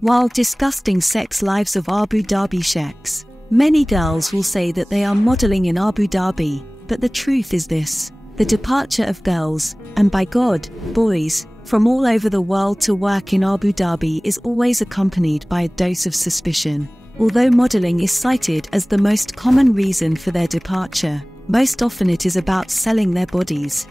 Wild, disgusting sex lives of Abu Dhabi sheikhs. Many girls will say that they are modeling in Abu Dhabi, but the truth is this the departure of girls, and by God, boys, from all over the world to work in Abu Dhabi is always accompanied by a dose of suspicion. Although modeling is cited as the most common reason for their departure, most often it is about selling their bodies.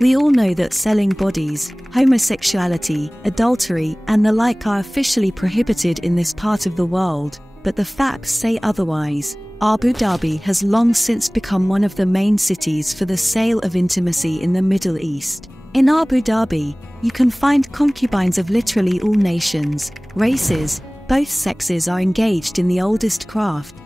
We all know that selling bodies, homosexuality, adultery, and the like are officially prohibited in this part of the world, but the facts say otherwise. Abu Dhabi has long since become one of the main cities for the sale of intimacy in the Middle East. In Abu Dhabi, you can find concubines of literally all nations, races, both sexes are engaged in the oldest craft,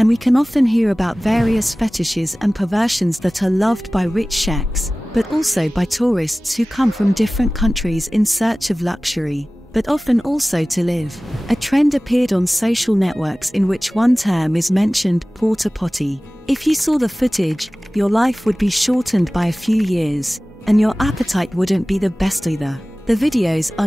and we can often hear about various fetishes and perversions that are loved by rich sheikhs, but also by tourists who come from different countries in search of luxury but often also to live. A trend appeared on social networks in which one term is mentioned porta potty. If you saw the footage, your life would be shortened by a few years, and your appetite wouldn't be the best either. The videos are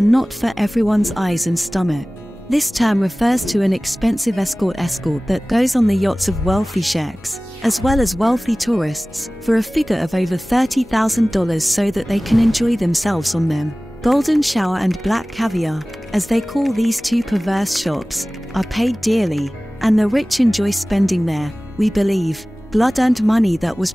not for everyone's eyes and stomach. This term refers to an expensive escort escort that goes on the yachts of wealthy sheikhs, as well as wealthy tourists, for a figure of over $30,000 so that they can enjoy themselves on them. Golden Shower and Black Caviar, as they call these two perverse shops, are paid dearly, and the rich enjoy spending there, we believe, blood and money that was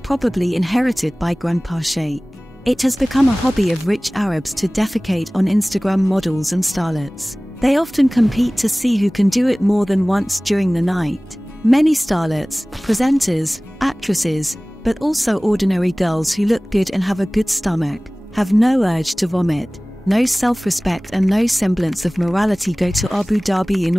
probably inherited by Grandpa Sheikh. It has become a hobby of rich Arabs to defecate on Instagram models and starlets. They often compete to see who can do it more than once during the night. Many starlets, presenters, actresses, but also ordinary girls who look good and have a good stomach, have no urge to vomit, no self respect, and no semblance of morality go to Abu Dhabi in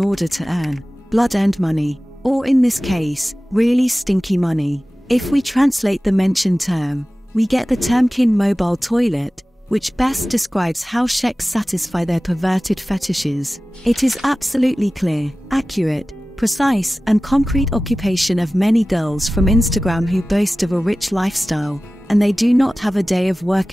order to earn blood and money, or in this case, really stinky money. If we translate the mentioned term, we get the Termkin mobile toilet, which best describes how sheikhs satisfy their perverted fetishes. It is absolutely clear, accurate, precise, and concrete occupation of many girls from Instagram who boast of a rich lifestyle, and they do not have a day of work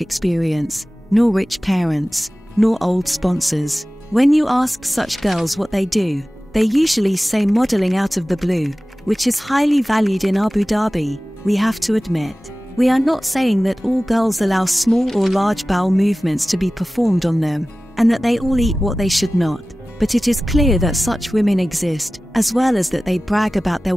experience, nor rich parents, nor old sponsors. When you ask such girls what they do, they usually say modeling out of the blue, which is highly valued in Abu Dhabi, we have to admit. We are not saying that all girls allow small or large bowel movements to be performed on them, and that they all eat what they should not. But it is clear that such women exist, as well as that they brag about their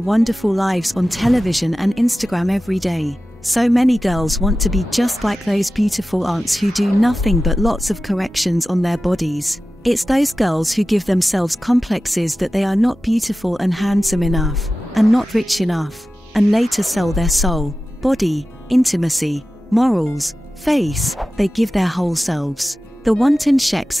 wonderful lives on television and Instagram every day. So many girls want to be just like those beautiful aunts who do nothing but lots of corrections on their bodies. It's those girls who give themselves complexes that they are not beautiful and handsome enough, and not rich enough, and later sell their soul, body, intimacy, morals, face, they give their whole selves. The wanton sheikhs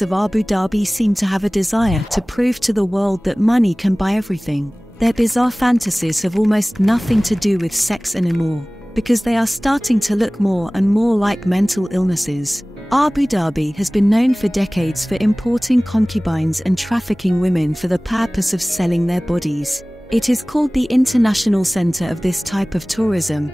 of Abu Dhabi seem to have a desire to prove to the world that money can buy everything. Their bizarre fantasies have almost nothing to do with sex anymore because they are starting to look more and more like mental illnesses. Abu Dhabi has been known for decades for importing concubines and trafficking women for the purpose of selling their bodies. It is called the international center of this type of tourism.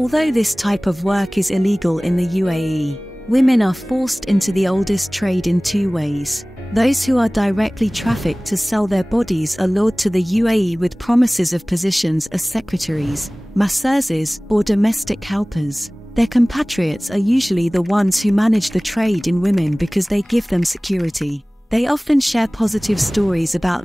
Although this type of work is illegal in the UAE, women are forced into the oldest trade in two ways. Those who are directly trafficked to sell their bodies are lured to the UAE with promises of positions as secretaries, masseuses, or domestic helpers. Their compatriots are usually the ones who manage the trade in women because they give them security. They often share positive stories about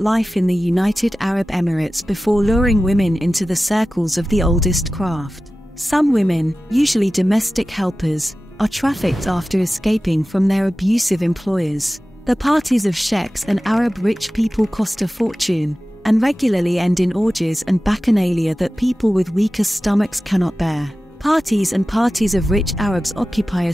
life in the United Arab Emirates before luring women into the circles of the oldest craft. Some women, usually domestic helpers, are trafficked after escaping from their abusive employers. The parties of sheikhs and Arab rich people cost a fortune, and regularly end in orgies and bacchanalia that people with weaker stomachs cannot bear. Parties and parties of rich Arabs occupy a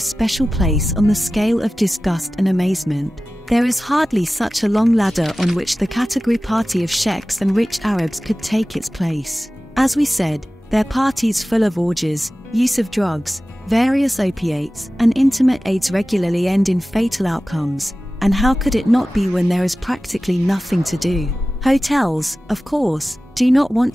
special place on the scale of disgust and amazement. There is hardly such a long ladder on which the category party of sheikhs and rich Arabs could take its place. As we said, their parties full of orgies, use of drugs, various opiates, and intimate aids regularly end in fatal outcomes, and how could it not be when there is practically nothing to do? Hotels, of course, do not want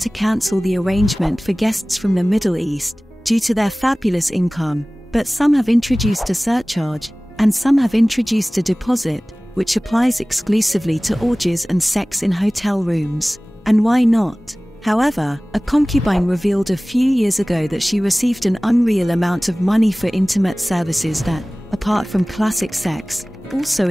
to cancel the arrangement for guests from the Middle East due to their fabulous income, but some have introduced a surcharge, and some have introduced a deposit, which applies exclusively to orgies and sex in hotel rooms. And why not? However, a concubine revealed a few years ago that she received an unreal amount of money for intimate services that, apart from classic sex, also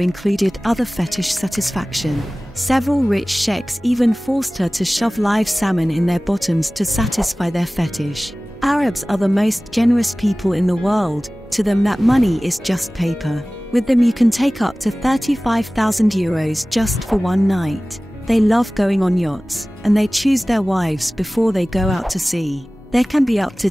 included other fetish satisfaction. Several rich sheikhs even forced her to shove live salmon in their bottoms to satisfy their fetish. Arabs are the most generous people in the world, to them that money is just paper. With them you can take up to 35,000 euros just for one night. They love going on yachts, and they choose their wives before they go out to sea. There can be up to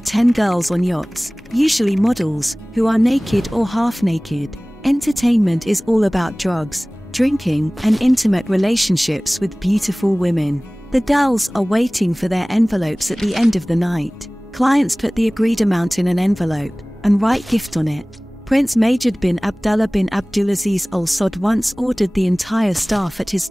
10 girls on yachts, usually models, who are naked or half naked. Entertainment is all about drugs, drinking, and intimate relationships with beautiful women. The girls are waiting for their envelopes at the end of the night. Clients put the agreed amount in an envelope and write gift on it. Prince Majid bin Abdullah bin Abdulaziz Al Saud once ordered the entire staff at his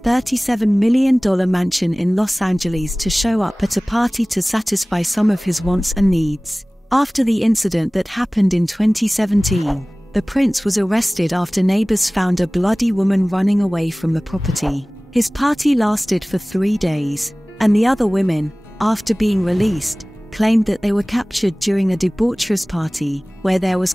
$37 million mansion in Los Angeles to show up at a party to satisfy some of his wants and needs. After the incident that happened in 2017, the prince was arrested after neighbors found a bloody woman running away from the property. His party lasted for three days, and the other women, after being released, claimed that they were captured during a debaucherous party where there was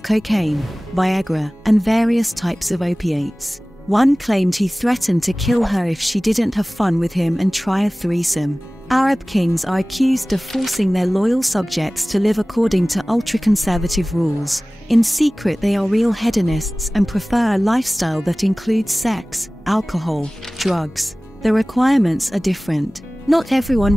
cocaine, Viagra, and various types of opiates. One claimed he threatened to kill her if she didn't have fun with him and try a threesome. Arab kings are accused of forcing their loyal subjects to live according to ultra conservative rules. In secret, they are real hedonists and prefer a lifestyle that includes sex, alcohol, drugs. The requirements are different. Not everyone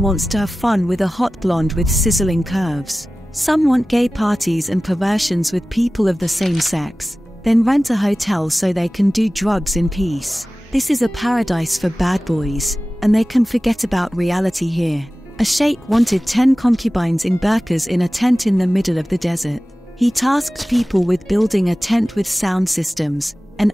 wants to have fun with a hot blonde with sizzling curves. Some want gay parties and perversions with people of the same sex, then rent a hotel so they can do drugs in peace. This is a paradise for bad boys, and they can forget about reality here. A sheikh wanted 10 concubines in burqas in a tent in the middle of the desert. He tasked people with building a tent with sound systems, an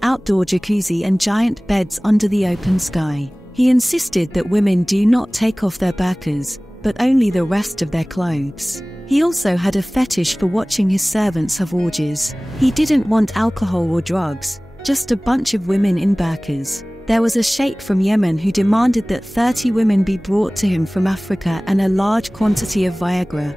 outdoor jacuzzi, and giant beds under the open sky. He insisted that women do not take off their burqas, but only the rest of their clothes. He also had a fetish for watching his servants have orgies. He didn't want alcohol or drugs, just a bunch of women in burqas. There was a sheikh from Yemen who demanded that 30 women be brought to him from Africa and a large quantity of Viagra,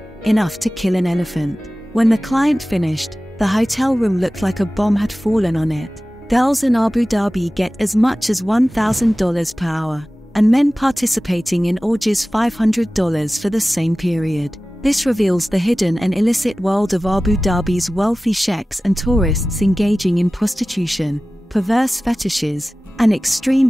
enough to kill an elephant. When the client finished, the hotel room looked like a bomb had fallen on it. Girls in Abu Dhabi get as much as $1,000 per hour, and men participating in orgies $500 for the same period. This reveals the hidden and illicit world of Abu Dhabi's wealthy sheikhs and tourists engaging in prostitution, perverse fetishes, and extreme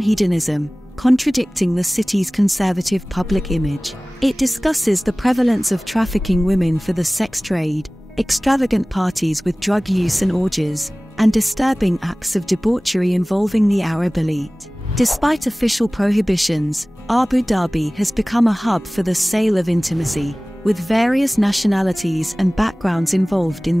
hedonism, contradicting the city's conservative public image. It discusses the prevalence of trafficking women for the sex trade, extravagant parties with drug use and orgies, and disturbing acts of debauchery involving the Arab elite. Despite official prohibitions, Abu Dhabi has become a hub for the sale of intimacy, with various nationalities and backgrounds involved in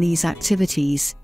these activities.